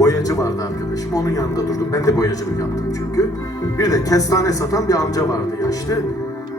boyacı vardı arkadaşım. Onun yanında durdum. Ben de boyacılık yaptım çünkü. Bir de kestane satan bir amca vardı yaşlı.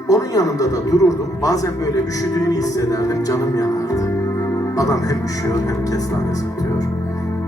Onun yanında da dururdum. Bazen böyle üşüdüğünü hissederdim. Canım yanardı. Adam hem üşüyor hem kestane satıyor.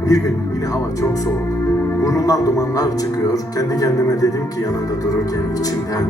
Bir gün yine hava çok soğuk. Burnundan dumanlar çıkıyor. Kendi kendime dedim ki yanında dururken içimden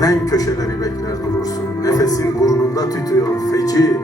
neden köşeleri bekler durursun? Nefesin burnunda tütüyor feci.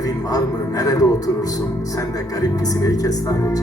Evin var mı? Nerede oturursun? Sen de garip misin ey kestaneci?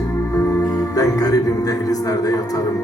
Ben garibim dehlizlerde yatarım.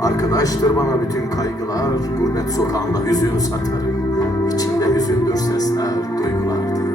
Arkadaştır bana bütün kaygılar. Gurbet sokağında hüzün satarım. İçimde hüzündür sesler, duygular diye.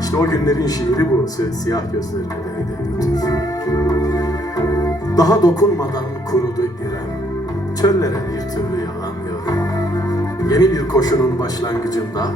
İşte o günlerin şiiri bu. Si- Siyah gözlerine beni de. Daha dokunmadan kurudu İrem. Çöllere bir türlü yalanmıyor. Yeni bir koşunun başlangıcında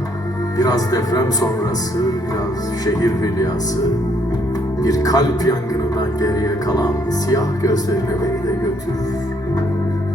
biraz deprem sonrası, biraz şehir hülyası, bir kalp yangınından geriye kalan siyah gözlerine beni de götür.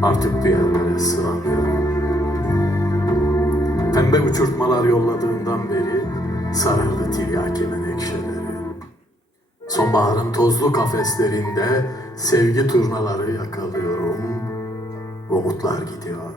Artık bir yerlere sığamıyorum. Pembe uçurtmalar yolladığından beri sarardı tiryaki menekşeleri. Sonbaharın tozlu kafeslerinde sevgi turnaları yakalıyorum. Umutlar gidiyor,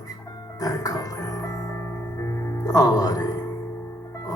ben kalıyorum. Ağlarıyım,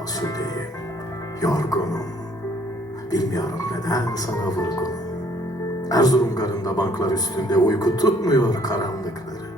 asudeyim, yorgunum. Bilmiyorum neden sana vurgunum. Erzurum garında banklar üstünde uyku tutmuyor karanlıkları.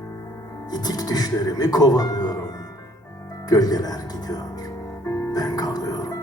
Yitik düşlerimi kovalıyorum. Gölgeler gidiyor, ben kalıyorum.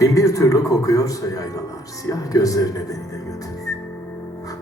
Bin bir türlü kokuyorsa yaylalar, siyah gözlerine beni de götür.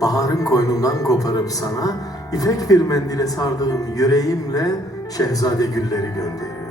Baharın koynundan koparıp sana, ipek bir mendile sardığım yüreğimle şehzade gülleri gönderiyorum.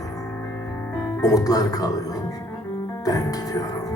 Umutlar kalıyor, ben gidiyorum.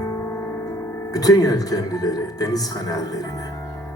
Bütün yelkenlileri, deniz fenerlerini,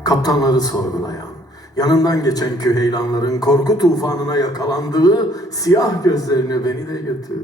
kaptanları sorgulayan, yanından geçen küheylanların korku tufanına yakalandığı siyah gözlerine beni de götür.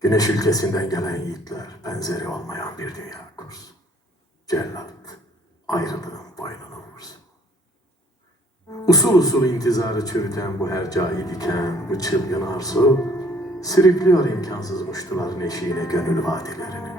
Güneş ülkesinden gelen yiğitler benzeri olmayan bir dünya kursun. Cellat ayrılığın boynunu vursun. Usul usul intizarı çürüten bu hercai diken, bu çılgın arzu, sürüklüyor imkansız muştuların eşiğine gönül vadilerini.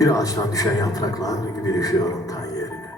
Bir ağaçtan düşen yapraklar gibi düşüyorum tan yerine.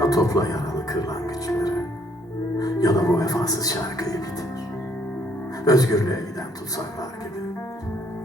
Ya topla yaralı kırlangıçları, ya da bu vefasız şarkıyı bitir. Özgürlüğe giden tutsaklar gibi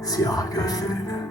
siyah gözlerine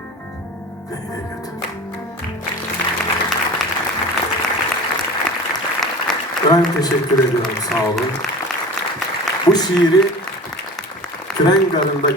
beni de götür. Ben teşekkür ediyorum, sağ olun. Bu şiiri tren garında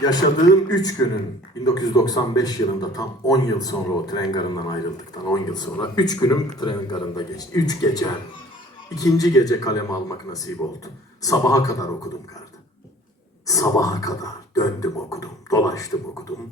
yaşadığım üç günün 1995 yılında tam 10 yıl sonra o tren garından ayrıldıktan 10 yıl sonra üç günüm tren garında geçti. Üç gecem. İkinci gece kalem almak nasip oldu. Sabaha kadar okudum garda. Sabaha kadar döndüm okudum, dolaştım okudum.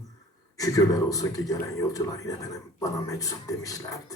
Şükürler olsun ki gelen yolcular yine benim bana meczup demişlerdi.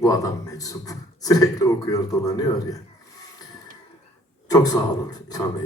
Bu adam meczup. Sürekli okuyor dolanıyor ya. Çok sağ olun İlhan Bey.